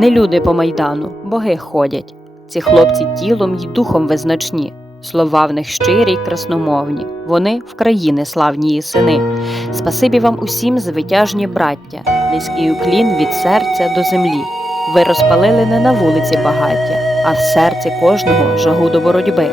Не люди по майдану, боги ходять. Ці хлопці тілом й духом визначні. Слова в них щирі й красномовні. Вони в країни славні і сини. Спасибі вам усім звитяжні браття, низький уклін від серця до землі. Ви розпалили не на вулиці багаття, а в серці кожного жагу до боротьби.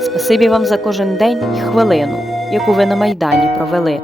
Спасибі вам за кожен день і хвилину, яку ви на майдані провели.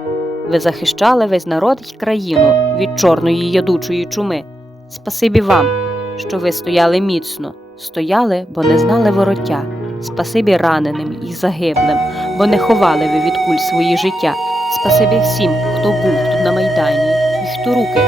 Ви захищали весь народ й країну від чорної ядучої чуми. Спасибі вам, що ви стояли міцно, стояли, бо не знали вороття. Спасибі раненим і загиблим, бо не ховали ви від куль свої життя. Спасибі всім, хто був тут на майдані, і хто руки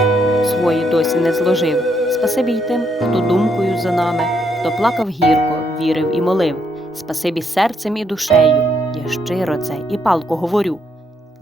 свої досі не зложив. Спасибі й тим, хто думкою за нами, хто плакав гірко, вірив і молив. Спасибі серцем і душею. Я щиро це і палко говорю.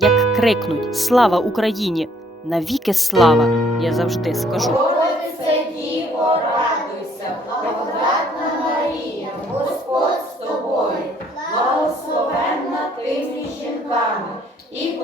Як крикнуть Слава Україні! Навіки слава! Я завжди скажу.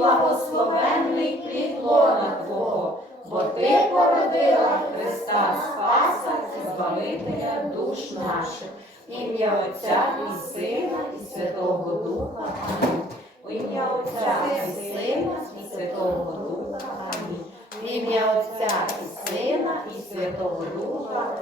Благословенний плід лона Твого, бо ти породила Христа Спаса і Збавителя душ наших. Ім'я Отця і Сина, і Святого Духа. Амінь. В ім'я Отця і Сина, і Святого Духа. Амінь. В ім'я Отця і Сина, і Святого Духа.